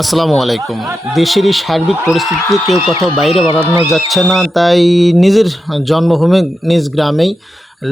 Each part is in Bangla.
আসসালামু আলাইকুম। দেশের এই সার্বিক পরিস্থিতিতে কেউ কোথাও বাইরে বাড়ানো যাচ্ছে না, তাই নিজের জন্মভূমি নিজ গ্রামেই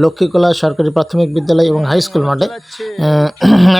লক্ষ্মীকলা সরকারি প্রাথমিক বিদ্যালয় এবং হাই স্কুল মাঠে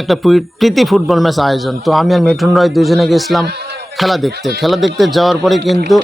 একটা প্রীতি ফুটবল ম্যাচ আয়োজন। তো আমি আর মিঠুন রয় দুজনে গেছিলাম খেলা দেখতে। খেলা দেখতে যাওয়ার পরে কিন্তু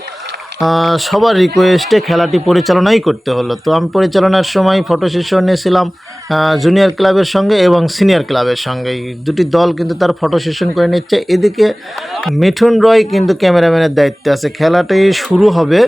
সবার রিকোয়েস্টে খেলাটি পরিচালনাই করতে হলো। তো আমি পরিচালনার সময় ফটো সেশন নিয়েছিলাম জুনিয়র ক্লাবের সঙ্গে এবং সিনিয়র ক্লাবের সঙ্গে। দুটি দল কিন্তু তার ফটো সেশন করে নিচ্ছে। এদিকে মিঠুন রয় কিন্তু ক্যামেরাম্যানের দায়িত্বে আছে। খেলাটি শুরু হবে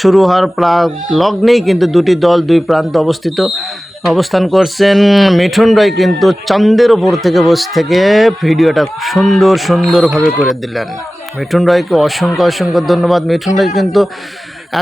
শুরু হওয়ার প্রা লগ্নেই কিন্তু দুটি দল, দুই প্রান্ত অবস্থিত। অবস্থান করছেন মিঠুন রয় কিন্তু চাঁদের ওপর থেকে বসে থেকে ভিডিওটা সুন্দর, সুন্দরভাবে করে দিলেন। মিঠুন রায়কে অসংখ্য অসংখ্য ধন্যবাদ। মিঠুন রায় কিন্তু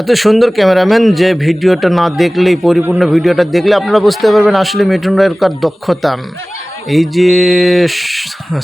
এত সুন্দর ক্যামেরাম্যান যে ভিডিওটা না দেখলেই, পরিপূর্ণ ভিডিওটা দেখলে আপনারা বুঝতে পারবেন আসলে মিঠুন রায়ের কার দক্ষতা। এই যে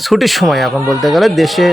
ছুটির সময় এখন বলতে গেলে দেশে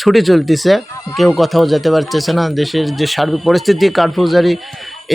ছুটি চলতেছে, কেউ কোথাও যেতে পারতেছে না। দেশের যে সার্বিক পরিস্থিতি, কার্ফিউ জারি,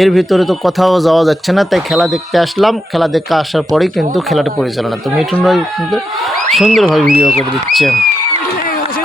এর ভিতরে তো কোথাও যাওয়া যাচ্ছে না, তাই খেলা দেখতে আসলাম। খেলা দেখতে আসার পরেই কিন্তু খেলাটা পরিচালনা। তো মিঠুন রায় কিন্তু সুন্দরভাবে ভিডিও করে দিচ্ছে।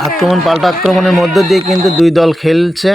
আক্রমণ পাল্টা আক্রমণের মধ্য দিয়ে কিন্তু দুই দল খেলছে।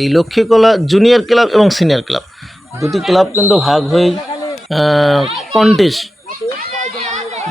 এই লক্ষ্মীকলা জুনিয়র ক্লাব এবং সিনিয়র ক্লাব দুটি ক্লাব কিন্তু ভাগ হয়ে কন্টেস্ট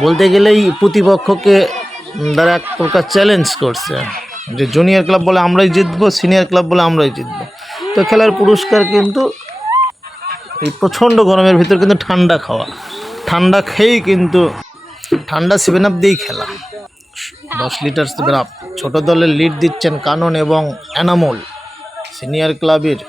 বলতে গেলেই প্রতিপক্ষকে তারা এক প্রকার চ্যালেঞ্জ করছে। যে জুনিয়র ক্লাব বলে আমরাই জিতবো সিনিয়র ক্লাব বলে আমরাই জিতবো। তো খেলার পুরস্কার কিন্তু এই প্রচণ্ড গরমের ভিতর কিন্তু ঠান্ডা খাওয়া। ঠান্ডা খেয়েই কিন্তু ঠান্ডা সেভেন আপ দিয়েই খেলা। দশ লিটার ছোট ছোটো দলের লিড দিচ্ছেন কানন এবং এনামোল। সিনিয়র ক্লাবের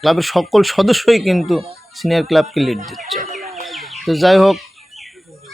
ক্লাবের সকল সদস্যই কিন্তু সিনিয়র ক্লাবকে লিড দিচ্ছে। তো যাই হোক,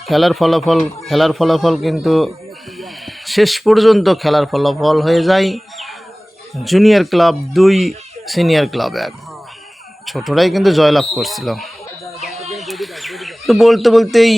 খেলার ফলাফল খেলার ফলাফল কিন্তু শেষ পর্যন্ত খেলার ফলাফল হয়ে যায়। জুনিয়র ক্লাব দুই সিনিয়র ক্লাব এক। ছোটরাই কিন্তু জয়লাভ করছিল। তো বলতে বলতে এই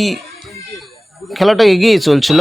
খেলাটা এগিয়ে চলছিল।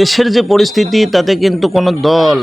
দেশের যে পরিস্থিতি, তাতে কিন্তু কোনো দল,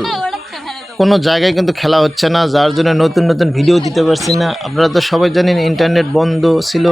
কোনো জায়গায় কিন্তু খেলা হচ্ছে না, যার জন্য নতুন নতুন ভিডিও দিতে পারছি না। আপনারা তো সবাই জানেন ইন্টারনেট বন্ধ ছিল,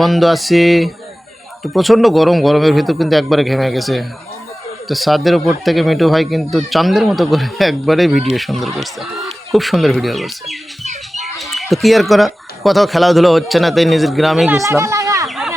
বন্ধ আছে। তো প্রচণ্ড গরম, গরমের ভিতর কিন্তু একবারে ঘেমে গেছে। তো সাদের উপর থেকে মিটু ভাই কিন্তু চাঁদের মতো করে একবারে ভিডিও সুন্দর করছে। খুব সুন্দর ভিডিও করছে। তো কি আর করা? কোথাও খেলাধুলা হচ্ছে না, তাই নিজের গ্রামেই গেছিলাম।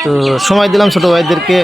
তো সময় দিলাম ছোটো ভাইদেরকে।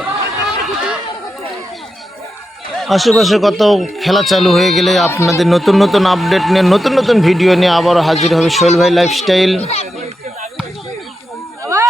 আশেপাশে কত খেলা চালু হয়ে গেলে আপনাদের নতুন নতুন আপডেট নিয়ে, নতুন নতুন ভিডিও নিয়ে আবারও হাজির হবে সোহেল ভাই লাইফস্টাইল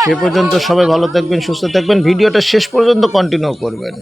সে পর্যন্ত সবাই ভালো থাকবেন, সুস্থ থাকবেন। ভিডিওটা শেষ পর্যন্ত কন্টিনিউ করবেন।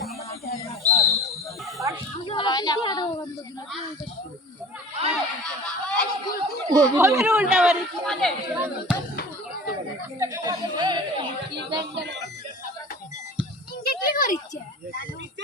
কি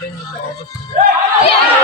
Indian in the August.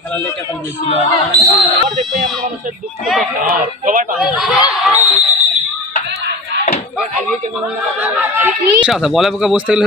খেলালে কেটল হয়েছিল আর দেখবে আমরা মানুষের দুঃখ আর সবাই আচ্ছা বলে বোকা বসতে গেলে